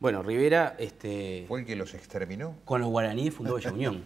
Bueno, Rivera... Este, ¿Fue el que los exterminó? Con los guaraníes fundó Bella Unión.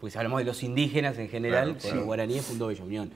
Pues hablamos de los indígenas en general, con los guaraníes fundó Bella Unión.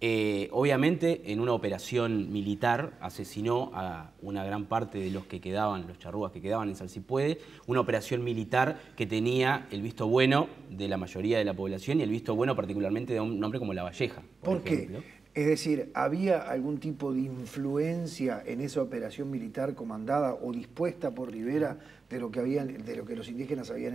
Eh, obviamente, en una operación militar asesinó a una gran parte de los que quedaban, los charrúas que quedaban en Salsipuede, una operación militar que tenía el visto bueno de la mayoría de la población y el visto bueno particularmente de un nombre como La Valleja. ¿Por, qué? Es decir, ¿había algún tipo de influencia en esa operación militar comandada o dispuesta por Rivera de lo que, habían, de lo que los indígenas habían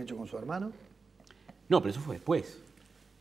hecho con su hermano? No, pero eso fue después.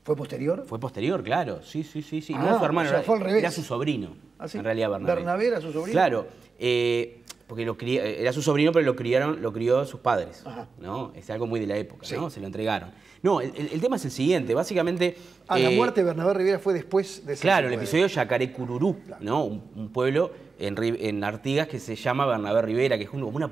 ¿Fue posterior? Fue posterior, claro. Sí, sí, sí. sí. no su hermano, fue al revés. era su sobrino. ¿Ah, En realidad, Bernabé. ¿Bernabé era su sobrino? Claro. Eh, porque lo era su sobrino, pero lo criaron, lo crió sus padres. ¿no? Es algo muy de la época, ¿no? Se lo entregaron. No, el, tema es el siguiente. Básicamente. Ah, la eh, muerte de Bernabé Rivera fue después de Claro, el episodio Yacaré Cururú, ¿no? Un, pueblo en, en, Artigas que se llama Bernabé Rivera, que es como una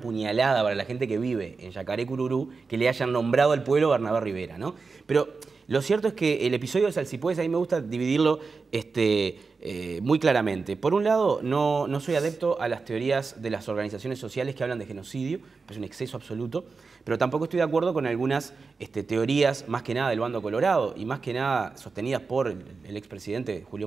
puñalada para la gente que vive en Yacaré Cururú, que le hayan nombrado al pueblo Bernabé Rivera, ¿no? Pero lo cierto es que el episodio de Salsipuedes, a mí me gusta dividirlo este, eh, muy claramente. Por un lado, no, no, soy adepto a las teorías de las organizaciones sociales que hablan de genocidio, es un exceso absoluto, pero tampoco estoy de acuerdo con algunas este, teorías, más que nada del bando colorado, y más que nada sostenidas por el, expresidente Julio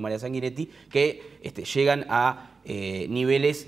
María Sanguinetti, que este, llegan a eh, niveles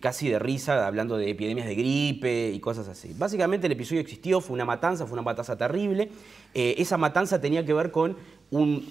casi de risa, hablando de epidemias de gripe y cosas así. Básicamente el episodio existió, fue una matanza, fue una matanza terrible. Eh, esa matanza tenía que ver con un,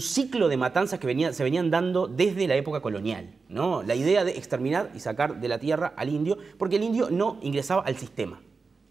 ciclo de matanzas que se venían dando desde la época colonial. ¿no? La idea de exterminar y sacar de la tierra al indio, porque el indio no ingresaba al sistema.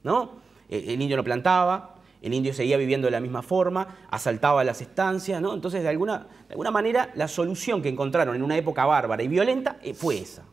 ¿no? El, el indio no plantaba, el indio seguía viviendo de la misma forma, asaltaba las estancias, ¿no? Entonces, de alguna, de alguna manera, la solución que encontraron en una época bárbara y violenta eh, fue esa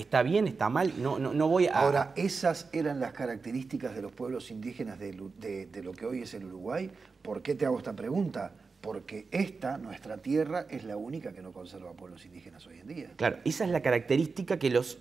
está bien, está mal, no, no, voy a... Ahora, ¿esas eran las características de los pueblos indígenas de, lo que hoy es el Uruguay? ¿Por qué te hago esta pregunta? Porque esta, nuestra tierra, es la única que no conserva pueblos indígenas hoy en día. Claro, esa es la característica que los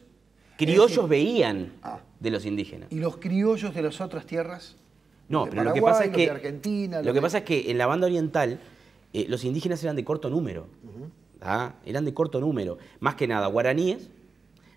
criollos veían ah. de los indígenas. ¿Y los criollos de las otras tierras? No, pero lo que pasa es que... Argentina, lo que pasa es que en la banda oriental eh, los indígenas eran de corto número. ¿ah? Eran de corto número. Más que nada guaraníes,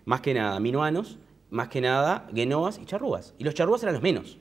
más que nada minoanos, más que nada guenoas y charrúas. Y los charrúas eran los menos,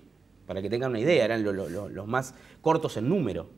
para que tengan una idea, eran los más cortos en número.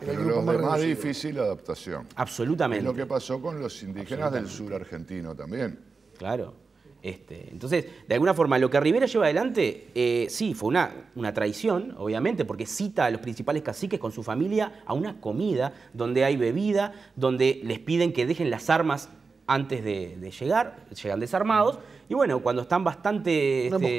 Pero los de más difícil adaptación. Absolutamente. Es lo que pasó con los indígenas del sur argentino también. Claro. Este, entonces, de alguna forma, lo que Rivera lleva adelante, eh, sí, fue una, una traición, obviamente, porque cita a los principales caciques con su familia a una comida donde hay bebida, donde les piden que dejen las armas antes de, llegar, llegan desarmados, y bueno, cuando están bastante este,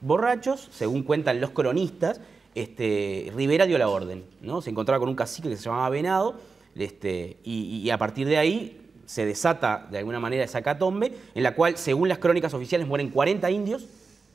borrachos, según cuentan los cronistas, este, Rivera dio la orden, ¿no? Se encontraba con un cacique que se llamaba Venado, este, y, a partir de ahí se desata de alguna manera esa catombe, en la cual, según las crónicas oficiales, mueren 40 indios,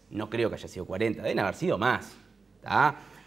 no creo que haya sido 40, deben haber sido más,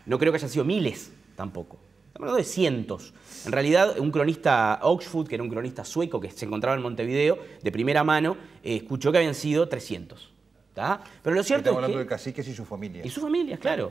no creo que haya sido miles tampoco. Estamos hablando de cientos. En realidad, un cronista Oxford, que era un cronista sueco que se encontraba en Montevideo, de primera mano, eh, escuchó que habían sido 300. Pero lo cierto Estamos hablando de caciques y su familia. Y sus familias, claro.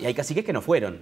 Y hay caciques que no fueron.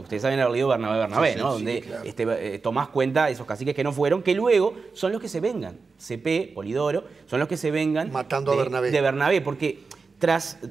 Ustedes saben haber leído Bernabé Bernabé, ¿no? Donde este, eh, tomás cuenta esos caciques que no fueron, que luego son los que se vengan. CP, Polidoro, son los que se vengan. Matando a Bernabé. De Bernabé, porque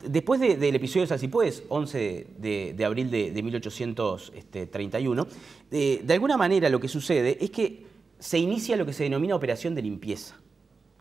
después del episodio de Salsipuedes, 11 de, abril de, 1831, este, de, alguna manera lo que sucede es que se inicia lo que se denomina operación de limpieza.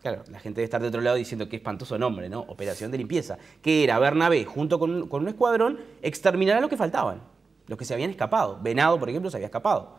Claro, la gente debe estar de otro lado diciendo qué espantoso nombre, ¿no? Operación de limpieza. Que era Bernabé, junto con, un escuadrón, exterminar a los que faltaban, los que se habían escapado. Venado, por ejemplo, se había escapado.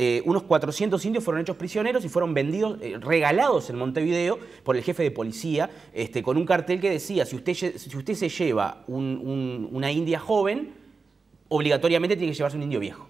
Eh, unos 400 indios fueron hechos prisioneros y fueron vendidos, eh, regalados en Montevideo por el jefe de policía, este, con un cartel que decía, si usted, si usted se lleva una india joven, obligatoriamente tiene que llevarse un indio viejo.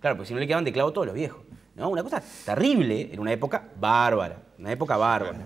Claro, porque si no le quedaban de clavo todos los viejos. ¿no? Una cosa terrible en una época bárbara, una época bárbara.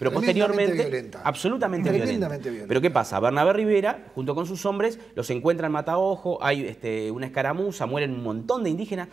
Pero posteriormente, absolutamente violenta. Pero ¿qué pasa? Bernabé Rivera, junto con sus hombres, los encuentran en Mataojo, hay este, una escaramuza, mueren un montón de indígenas,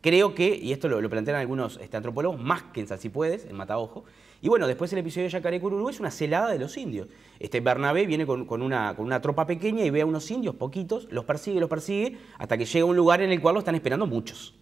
Creo que, y esto lo, plantean algunos este, antropólogos, más que en Puedes, en Mataojo. Y bueno, después el episodio de Yacaré Cururú es una celada de los indios. Este Bernabé viene con, una, con una tropa pequeña y ve a unos indios, poquitos, los persigue, los persigue, hasta que llega a un lugar en el cual lo están esperando muchos.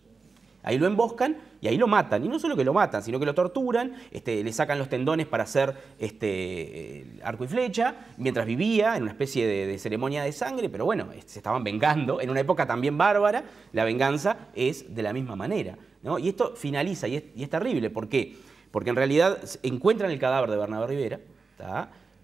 Ahí lo emboscan y ahí lo matan. Y no solo que lo matan, sino que lo torturan, este, le sacan los tendones para hacer este, eh, arco y flecha, mientras vivía en una especie de, ceremonia de sangre, pero bueno, se estaban vengando. En una época también bárbara, la venganza es de la misma manera. Y esto finaliza y es, terrible. ¿Por qué? Porque en realidad encuentran el cadáver de Bernabé Rivera,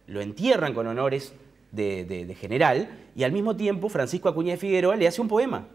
lo entierran con honores de general y al mismo tiempo Francisco Acuña de Figueroa le hace un poema,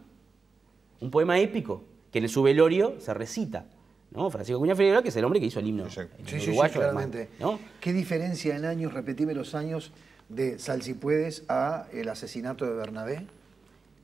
un poema épico que en su velorio se recita. ¿no? Francisco Acuña Figueroa, que es el hombre que hizo el himno, Exacto. el Sí, sí, sí, claramente. ¿no? ¿Qué diferencia en años, repetime los años, de Sal si puedes a el asesinato de Bernabé?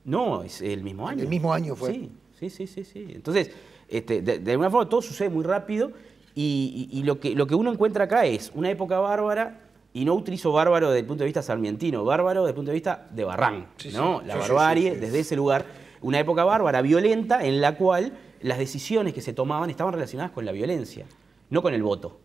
No, es el mismo año. El mismo año fue. Sí, sí, sí, sí. sí. Entonces, este, de, de alguna forma todo sucede muy rápido y, y- y lo, que, lo que uno encuentra acá es una época bárbara y no utilizo bárbaro desde el punto de vista sarmientino, bárbaro desde el punto de vista de Barrán. ¿no? La barbarie desde ese lugar, una época bárbara, violenta, en la cual las decisiones que se tomaban estaban relacionadas con la violencia, no con el voto.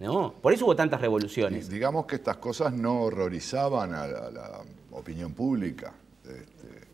¿no? Por eso hubo tantas revoluciones. digamos que estas cosas no horrorizaban a la, a la opinión pública. este,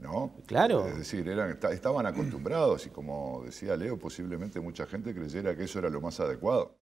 ¿No? Claro. Es decir, eran, esta- estaban acostumbrados y como decía Leo, posiblemente mucha gente creyera que eso era lo más adecuado.